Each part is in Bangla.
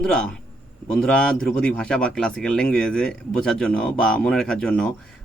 বন্ধুরা বন্ধুরা, ধ্রুপদী ভাষা বা ক্লাসিক্যাল ল্যাঙ্গুয়েজে বোঝার জন্য বা মনে রাখার জন্য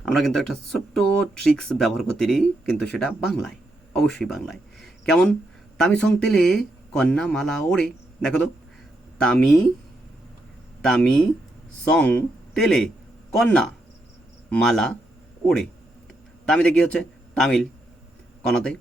আমরা কিন্তু একটা ছোট্ট ট্রিক্স ব্যবহার করতে কিন্তু সেটা বাংলায়, অবশ্যই বাংলায়। কেমন? তামি সং তেলে কন্যা মালা ওড়ে। দেখো তো, তামি তামি সং তেলে কন্যা মালা ওড়ে। তামিতে কি হচ্ছে? তামিল। কনাতে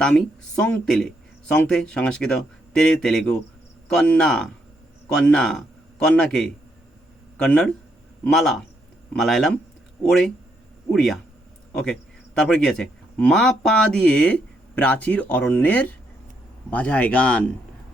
তামি সং তেলে সংতে সংস্কৃত তেলে তেলেগু কন্যা। কন্যা কন্যাকে কন্নড়, মালা, মালায়ালাম, ওড়ে, উড়িয়া। ওকে, তারপরে কি আছে? মা পা দিয়ে প্রাচীর অরণ্যের বাজায় গান।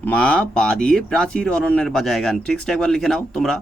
মা পা দিয়ে প্রাচীর অরণ্যের বাজায় গান। ট্রিক্সটা একবার লিখে নাও তোমরা।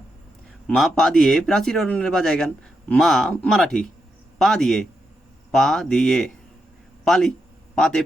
মা পা দিয়ে প্রাচীর অরণ্যের বাজায় গান। মা, মারাঠি, পা দিয়ে পা দিয়ে। পালি, পাতে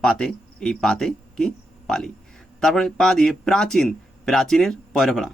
পাতে, এই পাতে কি? পালি। তারপরে পা দিয়ে প্রাচীন প্রাচীনের পয়রাপাড়া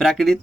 প্রাকৃতিক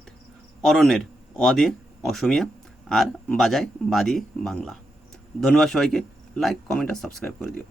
অরণ্যের অ দিয়ে অসমিয়া আর বাজায় বা দিয়ে বাংলা। ধন্যবাদ সবাইকে। লাইক কমেন্ট আর সাবস্ক্রাইব করে দিও।